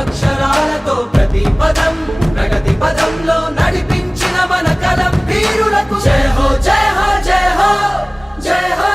అక్షరాలతో ప్రతి పదం ప్రగతి పదంలో నడిపించిన మన కలం వీరులకు జయ హో జయ హో జయ హో జయ హో.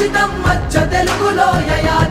సురక్షితం మచ్చ తెలుగులో యయాతి.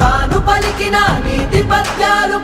తాను పలికిన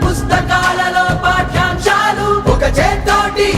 పుస్తకాలలో పాఠ్యాంశాలు. ఒక చేత్తోటి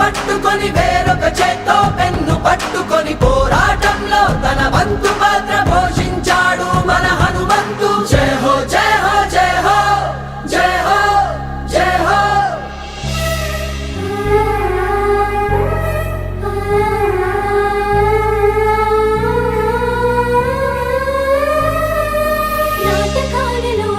పట్టుకొని వేరొక చేత్తో పెన్ను పట్టుకొని పోరాటంలో తన వంతు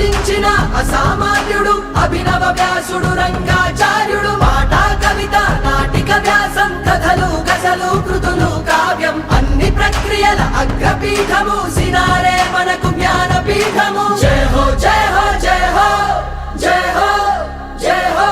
సాధించిన అసామాన్యుడు అభినవ వ్యాసుడు రంగాచార్యుడు మాట కవిత నాటిక వ్యాసం కథలు గజలు కృతులు కావ్యం అన్ని ప్రక్రియల అగ్రపీఠము సినారే మనకు జ్ఞానపీఠము. జయ హో జయ హో జయ హో జయ హో జయ హో.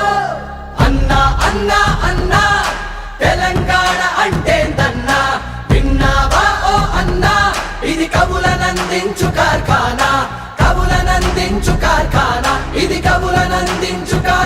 అన్నా అన్నా అన్నా తెలంగాణ కవులనందించు కార్ఖానా. ఇది కవులనందించు కార్ఖానా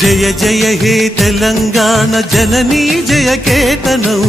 జయ జయ హే తెలంగాణ జననీ జయ కేతనం.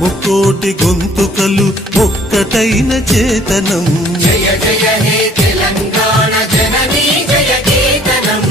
ముక్కోటి గొంతుకలు ఒక్కటైన చేతనం. జయ జయ హే తెలంగాణ జననీ జయ కేతనం.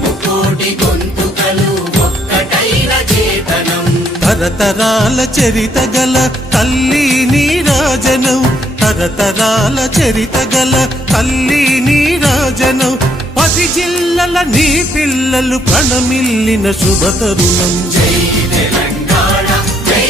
ముకోటి గొంతుకలు ఒక్కటైన చేతనం. తరతరాల చరిత గల తల్లి నీరాజనం. తరతరాల చరిత గల తల్లి నీరాజనం. పది జిల్లల నీ పిల్లలు ప్రణమిల్లిన శుభతరుణం జై తెలంగాణ జై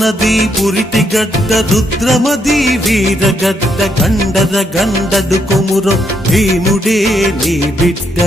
నది పురిటి గడ్డ రుద్రమది వీరగడ్డ గండర గండడు కొమురం భీముడే నీ బిడ్డ.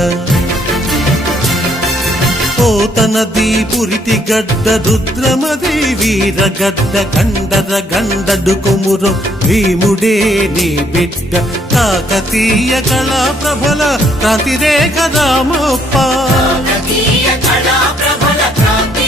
పోతనది పురిటి గడ్డ రుద్రమది వీరగడ్డ గండర గండడు కొమురం భీముడే నీ బిడ్డ. కాకతీయ కళా ప్రభల క్రాంతిరేఖ రామప్ప. కాకతీయ కళా ప్రబల క్రాంతి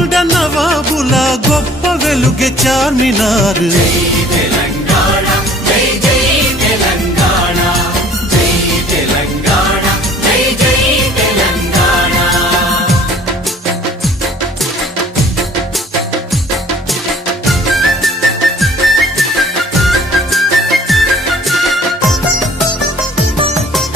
గోలుకొండ నవాబుల గొప్ప వెలుగె చార్మినారు. జై తెలంగాణ జై జై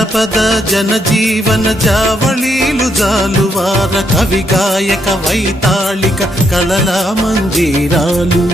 జానపద జనజీవన జావళీలు జాలువార కవి గాయక వైతాళిక కళల మందిరాలు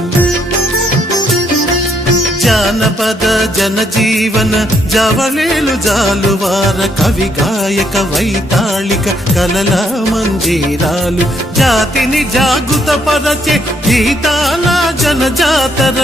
జానపద జనజీవన జవళేలు జాలువార కవి గాయక వైతాళిక కలల మంజీరాలు. జాతిని జాగృత పరచే గీతాల జనజాతర.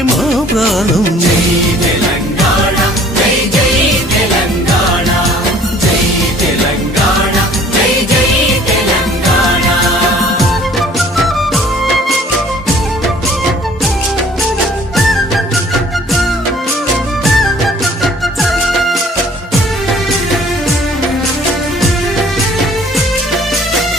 మా ప్రాణం.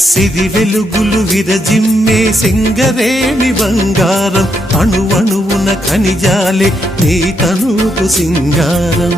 సిరి వెలుగులు విరజిమ్మే సింగరేణి బంగారం అణువణువున ఖనిజాలే నీ తనుకు సింగారం.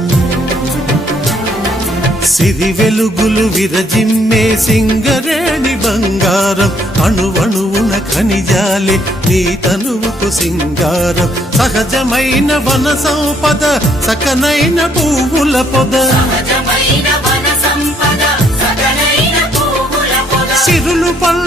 సిరి వెలుగులు విరజిమ్మే సింగరేణి బంగారం అణువణువున ఖనిజాలే నీ తనువుకు సింగారం. సహజమైన వన సంపద సకనైన పువ్వుల పొద. సహజమైన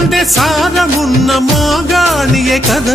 సిరులు పండే సారమున్న మోగాణియే కద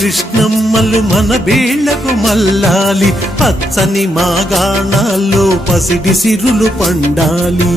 కృష్ణమ్మలు మన బీళ్ళకు మల్లాలి పచ్చని మాగాణాల్లో పసిడి సిరులు పండాలి.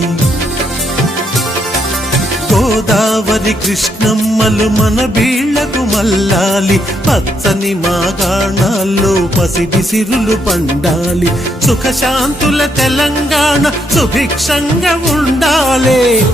గోదావరి కృష్ణమ్మలు మన బీళ్ళకు మల్లాలి పచ్చని మాగాణాల్లో పసిడి సిరులు పండాలి. సుఖశాంతుల తెలంగాణ సుభిక్షంగా ఉండాలి.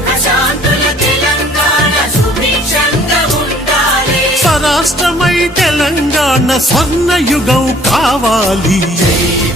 ఉండాలి స్వరాష్ట్రమై తెలంగాణ స్వర్ణ యుగం కావాలి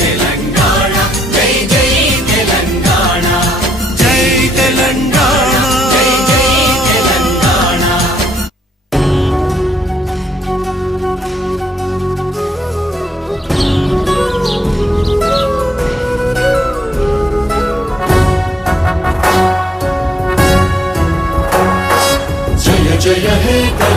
తెలంగాణ జై జై తెలంగాణ. జై తెలంగాణ.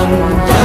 చేతనం తరతరాల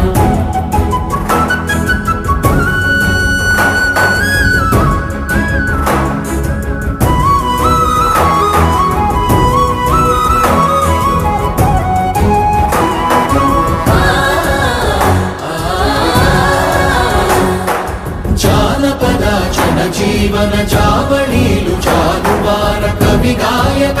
జనజీవన జావళీలు జాలువార కవి గాయక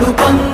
పాడు